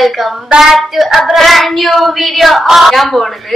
Welcome back to a brand new video ഞാൻ പോണത്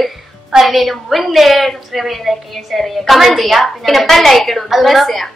പറയുന്നതിന് മുന്നേ സബ്സ്ക്രൈബ് ചെയ്ത് ലൈക്ക് ചെയ്യുക ഷെയർ ചെയ്യുക കമന്റ് ചെയ്യുക പിന്നെ icon ഒന്ന് അതൊന്ന് press ചെയ്യാം.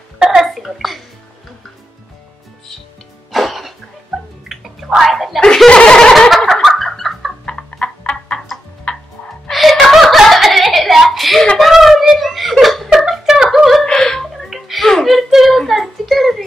എടുത്ത് തടിച്ചിട്ടാണ്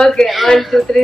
ഓക്കെ വൺ ടു ത്രീ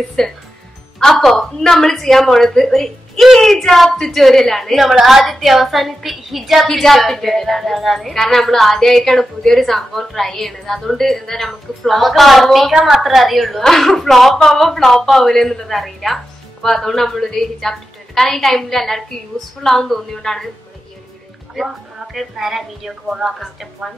അപ്പൊ നമ്മൾ ചെയ്യാൻ പോണത് ഒരു ഹിജാബ് ട്യൂട്ടോറിയൽ ആണ്. നമ്മൾ ആദ്യത്തെ അവസാനത്തെ ഹിജാബ് ഹിജാബ് ട്യൂട്ടോറിയൽ ആണ്. കാരണം നമ്മൾ ആദ്യമായിട്ടാണ് പുതിയൊരു സംഭവം ട്രൈ ചെയ്യണത്. അതുകൊണ്ട് എന്താ നമുക്ക് ഫ്ലോപ്പ് ആവോ മാത്രമേ അറിയുള്ളൂ. ഫ്ലോപ്പ് ആവോ ഫ്ലോപ്പ് ആവൂല എന്നുള്ളത് അറിയില്ല. അപ്പൊ അതുകൊണ്ട് നമ്മളൊരു ഹിജാബ് ട്യൂട്ടോറിയൽ കാരണം ഈ ടൈമിൽ എല്ലാവർക്കും യൂസ്ഫുൾ ആവും തോന്നിയോണ്ടാണ് നമ്മൾ ഈ ഒരു വീഡിയോ അപ്പൊ നമുക്ക് നേരെ വീഡിയോക്ക് പോകാം. സ്റ്റെപ്പ് വൺ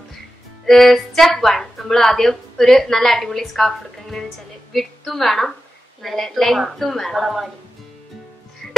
സ്റ്റെപ്പ് വൺ നമ്മൾ ആദ്യം ഒരു നല്ല അടിപൊളി സ്കാർഫ് എടുക്കുക. എങ്ങനെയാണെന്ന് വെച്ചാൽ വിടുത്തും വേണം. നല്ല ലെങ്ത്തും വേണം.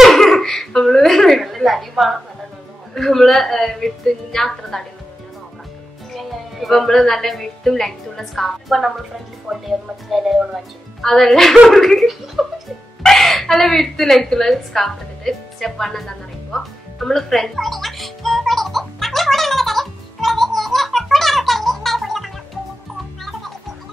നമ്മൾ നമ്മൾ ഞാൻ അത്ര തടി നോക്കാം. ഇപ്പൊ നമ്മൾ നല്ല വിട്ടും ലെങ്ത്തും ഉള്ള സ്കാർഫ് അതല്ല. നല്ല വിട്ടും ലെങ്ത്തുള്ള സ്കാർഫ് എടുത്തിട്ട് സ്റ്റെപ്പ് വൺ എന്താന്ന് പറയുമ്പോ നമ്മൾ ഫ്രണ്ട്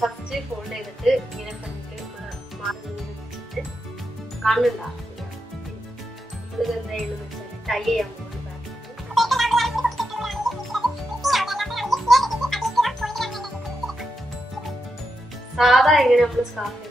ഫസ്റ്റ് ഫോൾഡ് ചെയ്തിട്ട് ഇങ്ങനെ ഫ്രണ്ടിൽ ബാക്കിൽ സാധാ എങ്ങനെ നമ്മൾ സ്കാർഫ്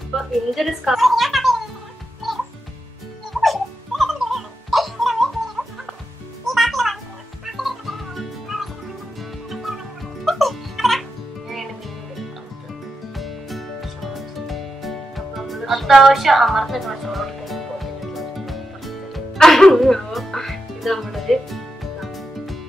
ഇപ്പൊ എന്തൊരു സ്കാർഫ് അത്യാവശ്യം അമർന്നിട്ട് ഇത് നമ്മളൊരു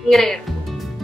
ഇങ്ങനെ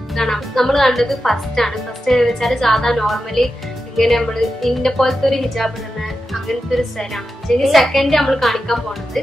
ഇതാണ് നമ്മൾ കണ്ടത് ഫസ്റ്റ് ആണ് ഫസ്റ്റ് എന്ന് വെച്ചാൽ സാധാ നോർമലി ഇങ്ങനെ നമ്മൾ ഇന്ന പോലത്തെ ഒരു ഹിജാബ് ഇടുന്ന അങ്ങനത്തെ ഒരു സ്റ്റൈലാണ് സെക്കൻഡ് നമ്മൾ കാണിക്കാൻ പോണത്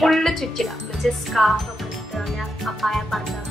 ഫുള്ള് ചുറ്റിട സ്കാർഫ് ഒക്കെ അപ്പായ പർദ്ദ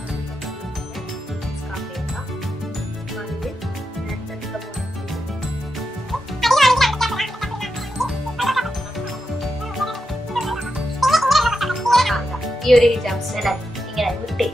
ഈ ഒരു ഹിജാബ് സ്റ്റൈൽ ഇങ്ങനെ വിട്ടേ.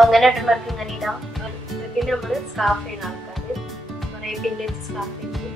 അങ്ങനെ ഇട്ടുള്ളവർക്ക് ഇങ്ങനെ ഇടാം പിന്നെ നമ്മൾ സ്കാർഫ് ചെയ്യുന്ന ആൾക്കാര്. കുറെ പിന്നെ സ്കാർഫ് ചെയ്യും.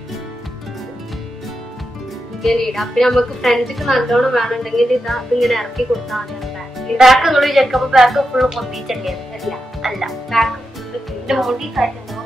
ഇങ്ങനെ ഇടാം. പിന്നെ നമുക്ക് ഫ്രണ്ട്സിക്ക് നല്ലോണം വേണമെന്നുണ്ടെങ്കിൽ ഇതാ ഇങ്ങനെ ഇറക്കി കൊടുത്താൽ മതി ബാക്ക് നിങ്ങൾ ചെക്കപ്പോ ബാക്ക് ഫുള്ള് പൊന്തിച്ചല്ലേ അല്ല അല്ല. ബാക്ക് ഫുള്ള് മുടി കാര്യമുണ്ടോ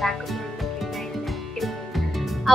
ബാക്ക് ഫുള്ള്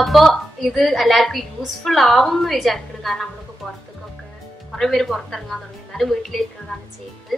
അപ്പൊ ഇത് എല്ലാവർക്കും യൂസ്ഫുൾ ആവും എന്ന് വിചാരിക്കണം കാരണം നമ്മളിപ്പോ പുറത്തേക്കൊക്കെ കുറെ പേര് പുറത്തിറങ്ങാൻ തുടങ്ങി. എന്നാലും വീട്ടിലിരിക്കുന്നതാണ് ചെയ്യുന്നത്.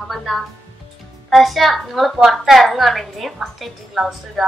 അപ്പൊ എന്താ? പക്ഷെ നിങ്ങൾ പുറത്തിറങ്ങുകയാണെങ്കിൽ ഫസ്റ്റ് മസ്റ്റായിട്ട് ഗ്ലൗസ് ഇടുക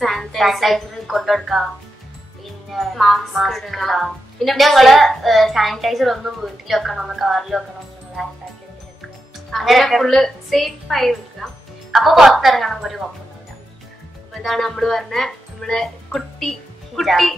സാനിറ്റൈസർ കൊണ്ടുകൊടുക്കുക പിന്നെ മാസ്ക് ഇടുക. പിന്നെ നിങ്ങൾ സാനിറ്റൈസർ ഒന്നും വീട്ടിൽ വെക്കണം. കാറിൽ വെക്കണം. അങ്ങനെ ഫുള്ള് സേഫ് ആയി നിൽക്കുക അപ്പൊ പുറത്തിറങ്ങണം ഒരു അപ്പൊ ഇതാണ് നമ്മൾ പറഞ്ഞ നമ്മളെ കുട്ടി കുട്ടി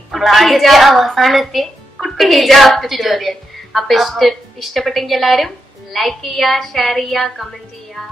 അവസാനത്തെ കുട്ടി ഹിജാബ് ട്യൂട്ടോറിയൽ അപ്പൊ ഇഷ്ട ഇഷ്ടപ്പെട്ടെങ്കിൽ എല്ലാരും ലൈക്ക് ചെയ്യുക ഷെയർ ചെയ്യുക കമന്റ് ചെയ്യുക.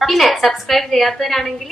പിന്നെ സബ്സ്ക്രൈബ് ചെയ്യാത്തവരാണെങ്കിൽ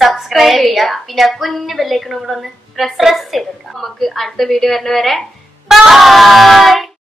സബ്സ്ക്രൈബ് ചെയ്യുക. പിന്നെ കുഞ്ഞു ബെല്ലൈക്കണും കൂടെ ഒന്ന് പ്രസ് പ്രസ് ചെയ്തെടുക്കാം നമുക്ക് അടുത്ത വീഡിയോ വരുന്നവരെ ബൈ